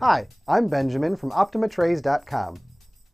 Hi, I'm Benjamin from OptimaTrays.com.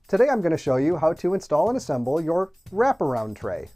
Today I'm going to show you how to install and assemble your wraparound tray.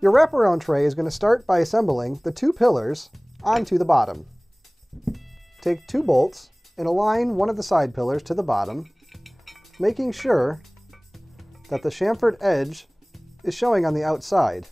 Your wraparound tray is going to start by assembling the two pillars onto the bottom. Take two bolts and align one of the side pillars to the bottom, making sure that the chamfered edge is showing on the outside.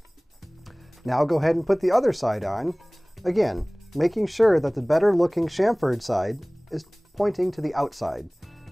Now go ahead and put the other side on, again, making sure that the better looking chamfered side is pointing to the outside.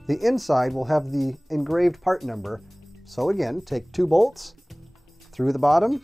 The inside will have the engraved part number. So again, take two bolts through the bottom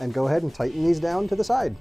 and go ahead and tighten these down to the side.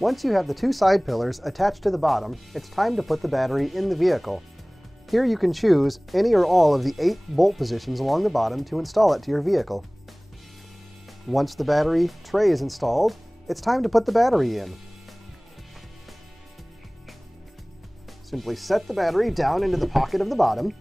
Once you have the two side pillars attached to the bottom, it's time to put the battery in the vehicle. Here you can choose any or all of the eight bolt positions along the bottom to install it to your vehicle. Once the battery tray is installed, it's time to put the battery in. Simply set the battery down into the pocket of the bottom.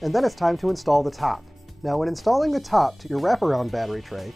And then it's time to install the top. Now when installing the top to your wraparound battery tray,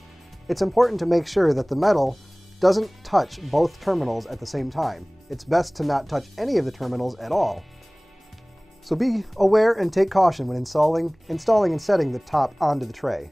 it's important to make sure that the metal doesn't touch both terminals at the same time. It's best to not touch any of the terminals at all so be aware and take caution when installing, installing and setting the top onto the tray.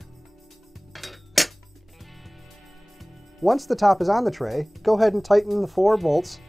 Once the top is on the tray, go ahead and tighten the four bolts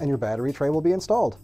and your battery tray will be installed.